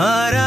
Para